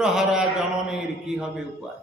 পুত্রহারা জননীর কি হবে উপায়।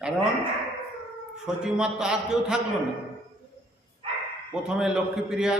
কারণ সচিমার তো আর কেউ থাকল না। প্রথমে লক্ষ্মীপ্রিয়া,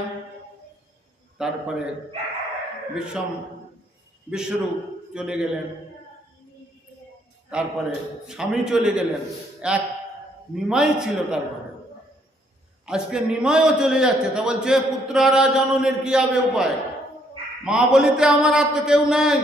তারপরে বিশ্বম বিশ্বরূপ চলে গেলেন। তারপরে স্বামী চলে গেলেন। এক নিমাই ছিল তারপরে আজকে নিমাইও চলে যাচ্ছে। তা বলছে, পুত্রারা জননীর কি হবে উপায়? মা বলিতে আমার আর তো কেউ নেই।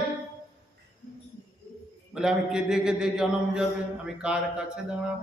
বলে, আমি কেঁদে কেঁদে জন্ম যাবে, আমি কার কাছে দাঁড়াব?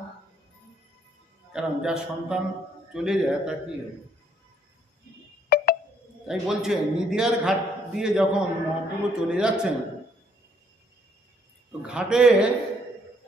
কারণ যা সন্তান চলে যায়, তা কি হবে? তাই বলছে নিদিয়ার ঘাট দিয়ে যখন মহাপ্রভু চলে যাচ্ছেন, তো ঘাটে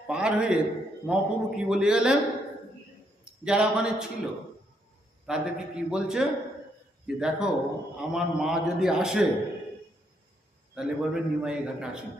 পার হয়ে মহাপ্রভু কি বলে গেলেন? যারা ওখানে ছিল, তাদেরকে কি বলছে? যে দেখো, আমার মা যদি আসে, তাহলে বলবে, নিমাই ঘাটে আসেন।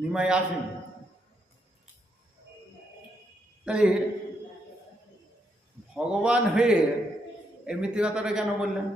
নিমাই আসেন। তাই ভগবান হয়ে এই মিথ্যে কথাটা কেন বললেন?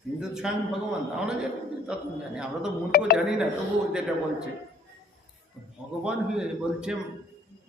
তিনি তো স্বয়ং ভগবান, আমরা জানি তত জানি, আমরা তো মূর্খ জানি না তবু যেটা বলছে। ভগবান হয়ে বলছে,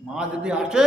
মা যদি আসে,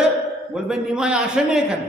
বলবে নিমাই আসেনি এখানে।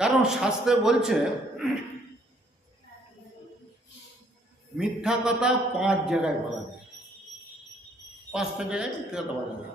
কারণ শাস্ত্রে বলছে মিথ্যা কথা পাঁচ জায়গায় বলা যায়। পাঁচটা জায়গায় মিথ্যা কথা বলা যায়।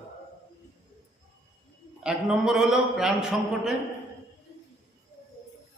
এক নম্বর হলো প্রাণ সংকটে।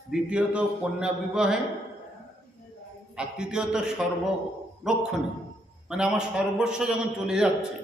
দ্বিতীয়ত কন্যা বিবাহে। আর তৃতীয়ত সর্বরক্ষণে। মানে আমার সর্বস্ব যখন চলে যাচ্ছে,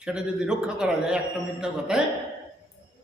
সেটা যদি রক্ষা করা যায়, একটা মিথ্যা কথায়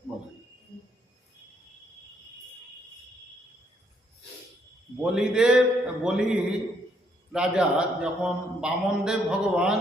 বলে বলিদেব বলি রাজা যখন বামনদেব ভগবান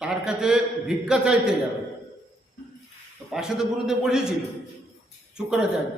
তার কাছে ভিক্ষা চাইতে গেল, তো পাশে তো গুরুদেব বসেছিল, শুক্রাচার্য।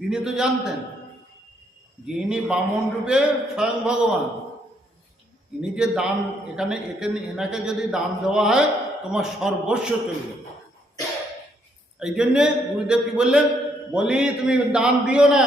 তিনি তো জানতেন যে ইনি বামন রূপে স্বয়ং ভগবান ইনি যে দান এখানে এখানে এনাকে যদি দান দেওয়া হয়, তোমার সর্বস্ব চলবে এই জন্যে গুরুদেব কি বললেন, বলি তুমি দান দিও না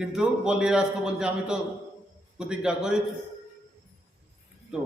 কিন্তু বলিরাজ তো বলছে, আমি তো প্রতিজ্ঞা করেছি। তো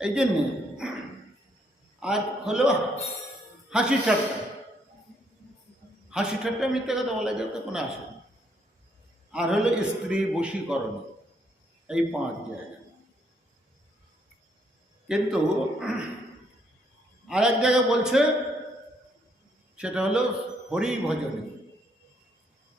এই জন্যে আর হলো হাসি ঠাট্টা। হাসি ঠাট্টা মিথ্যে কথা বলা যায় তো কোনো আসে আর হলো স্ত্রী বশীকরণ, এই পাঁচ জায়গা। কিন্তু আর এক জায়গায় বলছে, সেটা হলো হরি ভজনে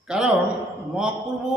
কারণ মহাপ্রভু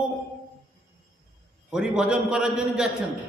হরি ভজন করার জন্য যাচ্ছেন তো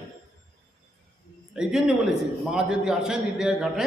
এই জন্য বলেছি, মা যদি আসেন হৃদয়ের ঘাটে,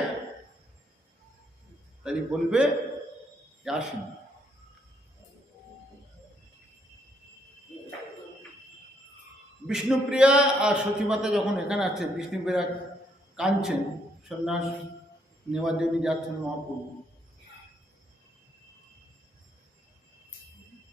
তাহলে বলবে যে আসেন। বিষ্ণুপ্রিয়া আর সতীমাতা যখন এখানে আছে বিষ্ণুপ্রিয়া কাঁদছেন, সন্ন্যাস নেওয়ার জন্য যাচ্ছেন মহাপ্রভু।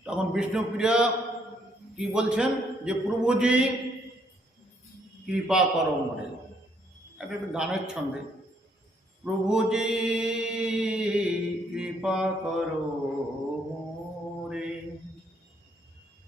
তখন বিষ্ণুপ্রিয়া কি বলছেন যে, প্রভুজি, কৃপা করো মরে। একটা গানের ছন্দে। প্রভুজি, কৃপা করো মোরে।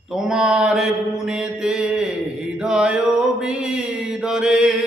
তোমার গুণেতে হৃদয় বিদরে।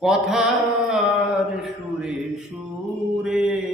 কথার সুরে সুরে।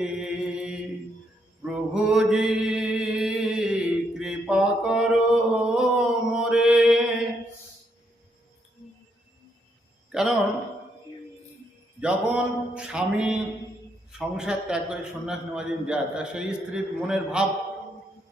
প্রভুজি কৃপা করো মোরে। কারণ যখন স্বামী সংসার ত্যাগ করে সন্ন্যাস নেওয়া দিন যায়, তা সেই স্ত্রীর মনের ভাব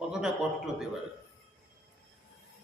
কতটা কষ্ট হতে পারে?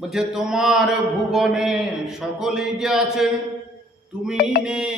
বলছে, তোমার ভুবনে সকলেই যে আছে, তুমি নেই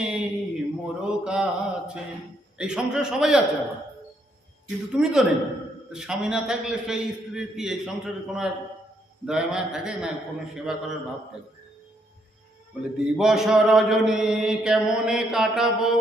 মোর কাছে এই সংসারে সবাই আছে আমার, কিন্তু তুমি তো নেই। স্বামী না থাকলে সেই স্ত্রীর কি এই সংসারে কোনো আর দয়া মায়া থাকে না? কোনো সেবা করার ভাব থাকে? বলে, দিবস রজনী কেমনে কাটাবো?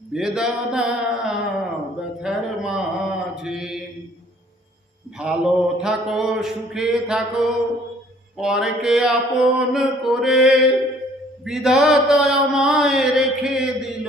বেদনা ব্যথার মাঝে। ভালো থাকো, সুখে থাকো, পরকে আপন করে বিধাতা আমায় রেখে দিল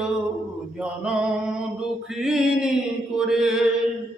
জনম দুঃখিনী করে।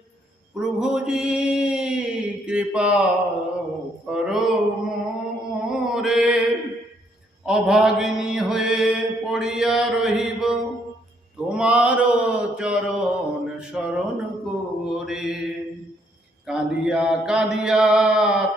প্রভুজি কৃপা করো মোরে। অভাগিনী হয়ে পড়িয়া রহিব, তোমার চরণ শরণ করে। কাঁদিয়া কাঁদিয়া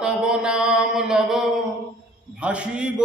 তব নাম লব, ভাসিব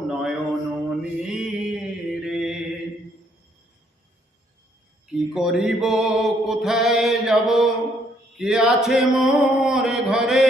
নয়ন নীরে। কি করিব, কোথায় যাব? কে আছে মোর ঘরে?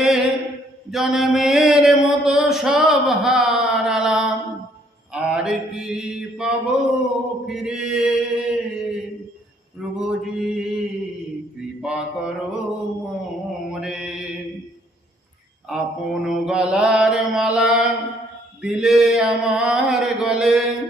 জনমের মতো সব হারালাম আর কি পাব ফিরে? প্রভুজি, কৃপা করো মোরে। আপন গলার মালা দিলে আমার গলে।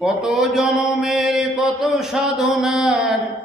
কত জনমের কত সাধনার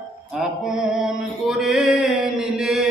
আপন করে নিলে,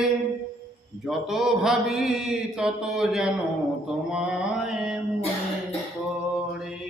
যত ভাবি তত যেন তোমায় মনে পড়ে।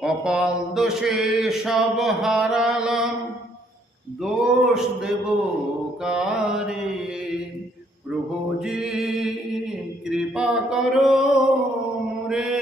কপাল দোষে সব হারালাম, দোষ দেব কারে? প্রভুজি, কৃপা করো মোরে।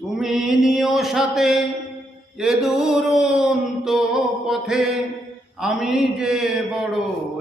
তুমি নিও সাথে এ দুরন্ত পথে আমি যে বড়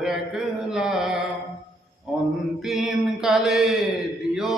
একলা, অন্তিম কালে দিও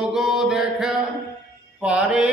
দেখা, পারে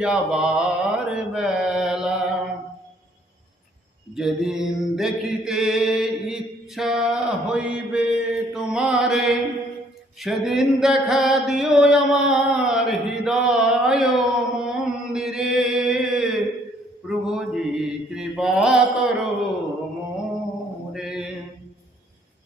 যাবার বেলা। যেদিন দেখিতে ইচ্ছা হইবে তোমারে, সেদিন দেখা দিও আমার হৃদয় মন্দিরে। প্রভুজি কৃপা করো মোরে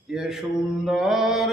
এ সুন্দর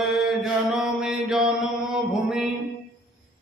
জনমে জন্মভূমি,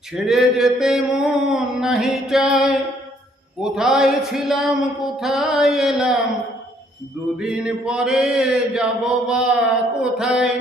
ছেড়ে যেতে মন নাহি চায়। কোথায় ছিলাম, কোথায় এলাম, দুদিন পরে যাব বা কোথায়?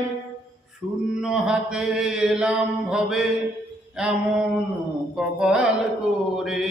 শূন্য হাতে এলাম ভবে, এমন কপাল করে।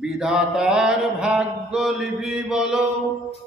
বিধাতার ভাগ্য লিপি বলো,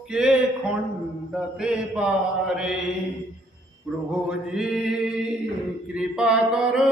কে খণ্ডাতে পারে? প্রভুজি, কৃপা করো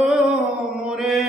মোরে।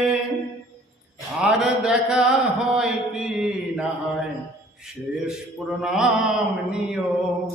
আর দেখা হয় কি না হয়, শেষ প্রণাম নিও।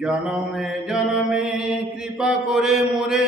জনমে জনমে কৃপা করে মোরে,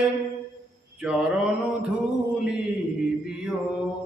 চরণ ধুলি দিও।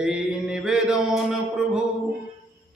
এই নিবেদন প্রভু,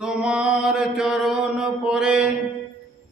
তোমার চরণ পরে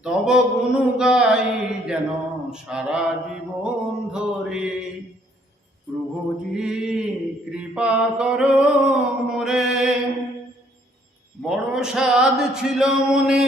তব গুণ গাই যেন সারা জীবন ধরে। প্রভুজি কৃপা করো মোরে। বড় সাদ ছিল মনে,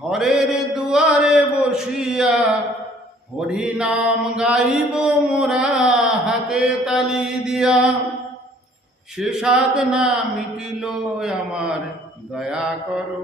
ঘরের দুয়ারে বসিয়া হরি নাম গাইব মোরা হাতে তালি দিয়া। সে সাদ না মিটিল আমার, দয়া করো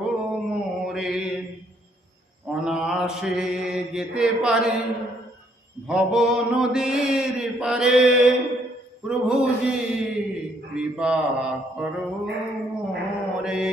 মোরে। অনাসে যেতে পারে, ভব নদীর পারে। প্রভুজি কৃপা করো রে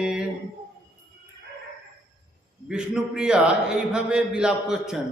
বিষ্ণুপ্রিয়া এইভাবে বিলাপ করছেন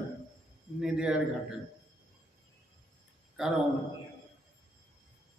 নদিয়ার ঘাটে। কারণ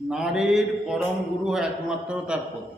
নারীর পরম গুরু একমাত্র তার পতি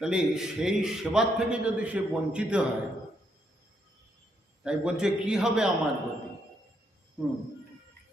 তাহলে সেই সেবার থেকে যদি সে বঞ্চিত হয়, তাই বলছে, কি হবে আমার গতি? হুম।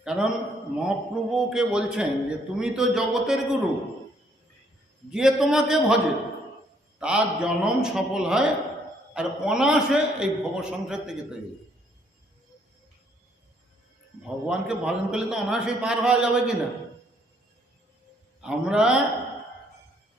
কারণ মহাপ্রভুকে বলছেন যে, তুমি তো জগতের গুরু, যে তোমাকে ভজে, তার জনম সফল হয় আর অনায়াসে এই ভব সংসার থেকে তৈরি হয়। ভগবানকে ভজন করলে তো অনায়াসেই পার হওয়া যাবে কি না? আমরা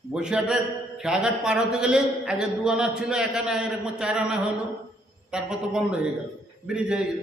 বসিরহাটের খেয়াঘাট পার হতে গেলে আগে দু আনা ছিল, এক আনা, এরকম চার আনা হলো। তারপর তো বন্ধ হয়ে গেল, ব্রিজ হয়ে গেল।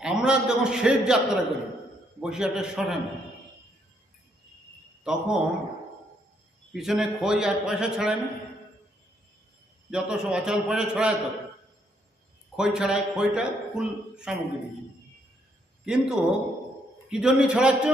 আমরা যখন শেষ যাত্রা করি বসিরহাটের শ্মশানে, তখন পিছনে খই আর পয়সা ছড়ায় না, যত সব অচল পয়সা ছড়ায় তো খই ছড়ায় খইটা ফুল সামগ্রী কিন্তু কি জন্যই ছড়াচ্ছ?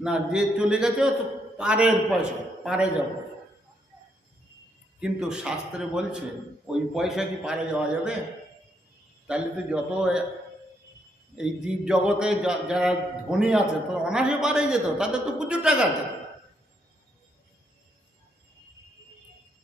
না, যে চলে গেছে তো পারের পয়সা পারে যাব কিন্তু শাস্ত্রে বলছে, ওই পয়সা কি পারে যাওয়া যাবে? তাহলে তো যত এই জীব জগতে যারা ধনী আছে, তো অনাসে পারে যেত, তাদের তো প্রচুর টাকা আছে।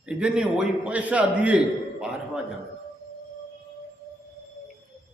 এই জন্যে ওই পয়সা দিয়ে পার হওয়া যাবে।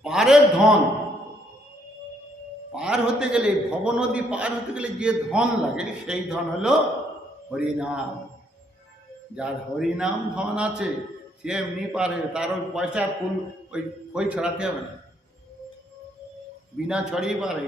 পারের ধন। পার হতে গেলে ভব নদী পার হতে গেলে যে ধন লাগে, সেই ধন হলো হরিনাম। যার হরিনাম ধন আছে, সে এমনি পারে, তার ওই পয়সা ফুল ওই ওই ছড়াতে হবে না। বিনা ছড়িয়ে পারে।